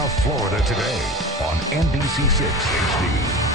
South Florida today on NBC6 HD.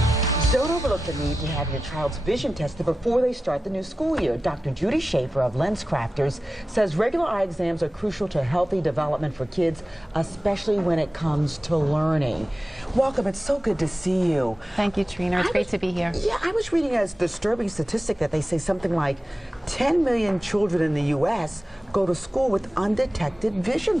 Don't overlook the need to have your child's vision tested before they start the new school year. Dr. Judi Schaffer of LensCrafters says regular eye exams are crucial to healthy development for kids, especially when it comes to learning. Welcome. It's so good to see you. Thank you, Trina. It's I great was- to be here. Yeah, I was reading a disturbing statistic that they say something like 10 million children in the U.S. go to school with undetected vision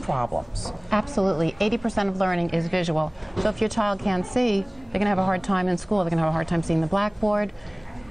problems. Absolutely. 80% of learning is visual. So if your child can't see, they're going to have a hard time in school. They're going to have a hard time seeing the blackboard.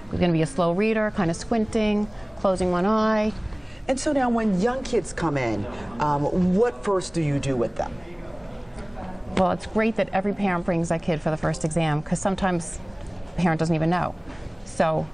They're going to be a slow reader, kind of squinting, closing one eye. And so now when young kids come in, um, what first do you do with them? Well, it's great that every parent brings that kid for the first exam because sometimes the parent doesn't even know. So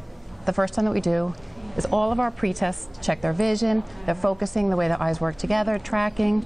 the first time that we do is all of our pre-tests, check their vision, their focusing, the way their eyes work together, tracking,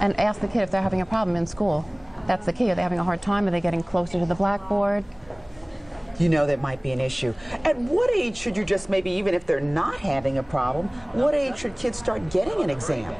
and ask the kid if they're having a problem in school. That's the key. Are they having a hard time? Are they getting closer to the blackboard? You know that might be an issue. At what age should you just maybe, even if they're not having a problem, what age should kids start getting an exam?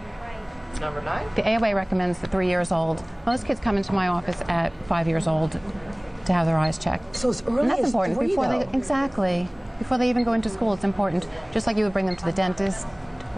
Number nine. The AOA recommends that three years old. Most kids come into my office at five years old to have their eyes checked. So as early and that's as important three, before though. they exactly before they even go into school. It's important. Just like you would bring them to the dentist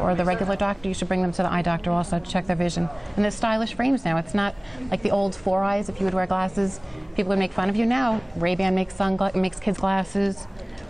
or the regular doctor, you should bring them to the eye doctor also to check their vision. And there's stylish frames now. It's not like the old four eyes. If you would wear glasses, people would make fun of you. Now Ray-Ban makes sungla- makes kids glasses.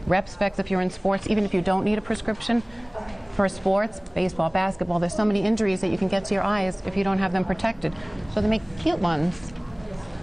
Rec Specs if you're in sports, even if you don't need a prescription for sports, baseball, basketball. There's so many injuries that you can get to your eyes if you don't have them protected. So they make cute ones.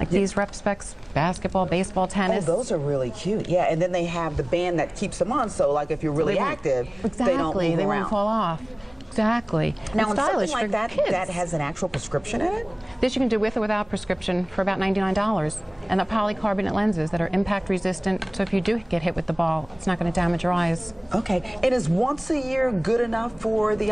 Like these Rec Specs, basketball, baseball, Oh, tennis. those are really cute. Yeah, and then they have the band that keeps them on. So, like, if you're really active, exactly. they don't move they around. won't fall off. Exactly. Now, It's and stylish something like that, kids. that has an actual prescription in it. This you can do with or without prescription for about $99. And the polycarbonate lenses that are impact resistant, so if you do get hit with the ball, it's not going to damage your eyes. Okay, and is once a year good enough for the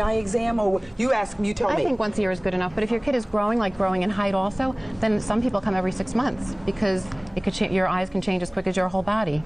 eye exam, or you ask, you tell I me? think once a year is good enough, but if your kid is growing, like growing in height also, then some people come every six months because it could your eyes can change as quick as your whole body.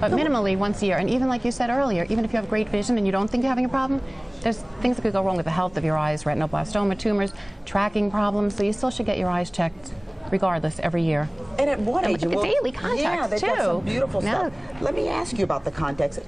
But minimally once a year, and even like you said earlier, even if you have great vision and you don't think you're having a problem, there's things that could go wrong with the health of your eyes, retinoblastoma tumors, tracking problems, so you still should get your eyes checked regardless every year. And at what age? Well, daily Yeah, contacts, they've got some beautiful Yeah. stuff. Let me ask you about the contacts.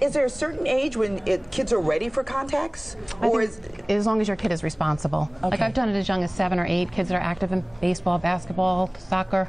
Is there a certain age when it, kids are ready for contacts, or is as long as your kid is responsible. Like I've done it as young as seven or eight. Kids that are active in baseball, basketball, soccer,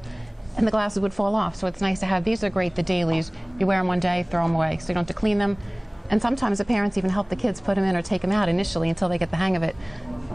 and the glasses would fall off. So it's nice to have. These are great. The dailies. You wear them one day, throw them away, so you don't have to clean them. And sometimes the parents even help the kids put them in or take them out initially until they get the hang of it.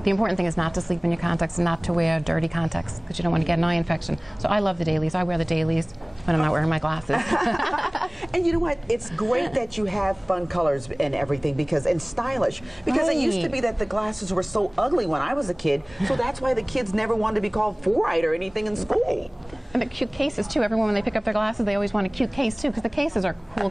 The important thing is not to sleep in your contacts and not to wear dirty contacts because you don't want to get an eye infection. So I love the dailies. I wear the dailies when I'm not wearing my glasses. And you know what? It's great that you have fun colors and everything because and stylish. Because it used to be that the glasses were so ugly when I was a kid, so that's why the kids never wanted to be called four-eyed or anything in school. And the cute cases too. Everyone when they pick up their glasses, they always want a cute case too, because the cases are cool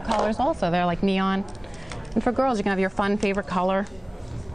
colors also. They're like neon. And for girls, you can have your fun favorite color,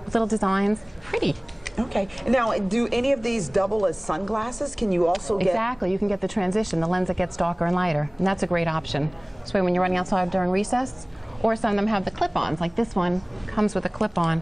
with little designs. Pretty. Okay. Now, do any of these double as sunglasses? Can you also get? Exactly. You can get the transition, the lens that gets darker and lighter, and that's a great option. So when you're running outside during recess, or some of them have the clip-ons, like this one comes with a clip-on.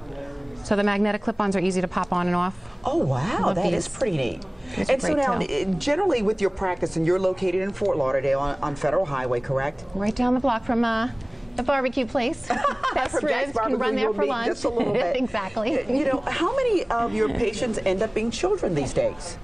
So the magnetic clip-ons are easy to pop on and off. Oh wow, that is these. pretty neat. And so now, eh, generally with your practice, and you're located in Fort Lauderdale on, on Federal Highway, correct? Right down the block from uh, the barbecue place. Best From ribs. Jack's can run there for lunch. Just a little bit. exactly. You know, how many of your patients end up being children these days?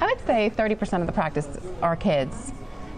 I would say 30% of the practice are kids.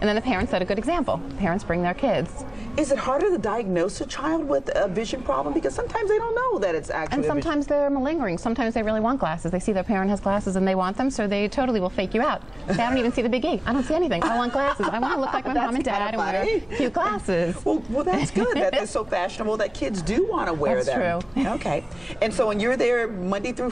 And then the parents set a good example. Parents bring their kids. Is it harder to diagnose a child with a vision problem because sometimes they don't know that it's actually And sometimes they're malingering. Sometimes they really want glasses. They see their parent has glasses and they want them, so they totally will fake you out. I don't even see the big E. I don't see anything. I want glasses. I want to look like my mom and dad and wear cute glasses. Well, well, that's good that they're so fashionable that kids do want to wear That's them. That's true. Okay. And so, when you're there Monday through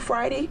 Friday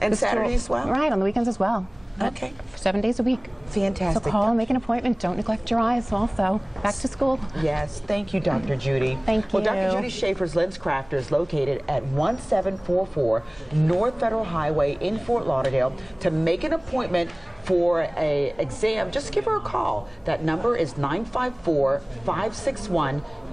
and Saturday as well? Right, on the weekends as well. Okay. Seven days a week. Fantastic. So call make an appointment. Don't neglect your eyes also. Back to school. Yes, thank you, Dr. Judi. Thank you. Well, Dr. Judi Schaffer's Lens Crafter is located at 1744 North Federal Highway in Fort Lauderdale. To make an appointment for a exam, just give her a call. That number is 954 561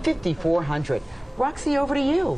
5400. Roxy, over to you.